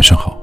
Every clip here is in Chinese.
晚上好，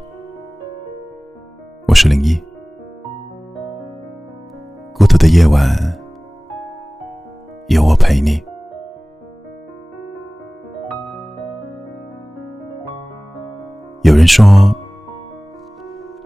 我是林一。孤独的夜晚，有我陪你。有人说，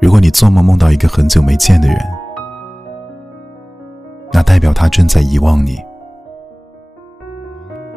如果你做梦梦到一个很久没见的人，那代表他正在遗忘你。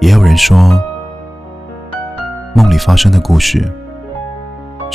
也有人说，梦里发生的故事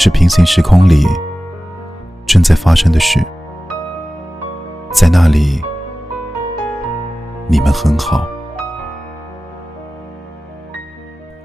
是平行时空里正在发生的事，在那里你们很好。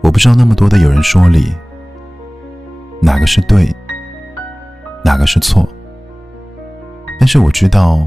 我不知道那么多的有人说理。哪个是对，哪个是错？但是我知道，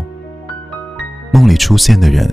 梦里出现的人，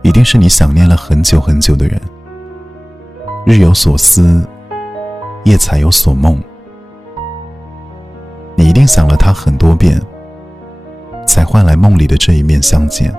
一定是你想念了很久很久的人。日有所思，夜才有所梦。你一定想了他很多遍，才换来梦里的这一面相见。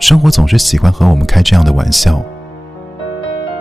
生活总是喜欢和我们开这样的玩笑，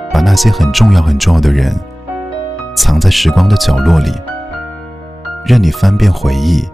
把那些很重要很重要的人。藏在时光的角落里，任你翻遍回忆，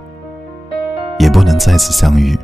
也不能再次相遇。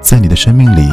在你的生命里，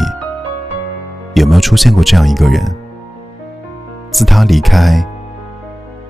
有没有出现过这样一个人？自他离开，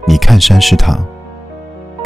你看山是他，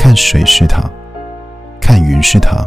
看水是他，看云是他，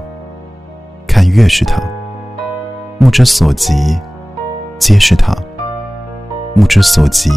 看月是他，目之所及皆是他，目之所及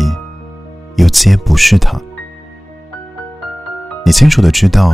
又皆不是他。你清楚的知道，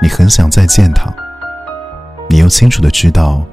你很想再见他，你又清楚的知道，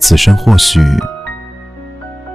此生或许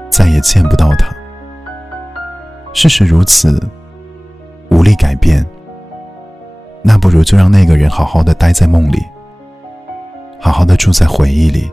再也见不到他。事实如此，无力改变。那不如就让那个人好好的待在梦里，好好的住在回忆里，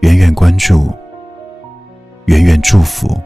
远远关注，远远祝福，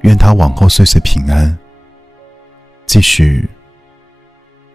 愿他往后岁岁平安。即使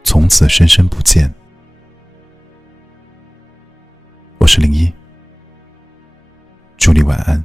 从此深深不见，我是零一，祝你晚安。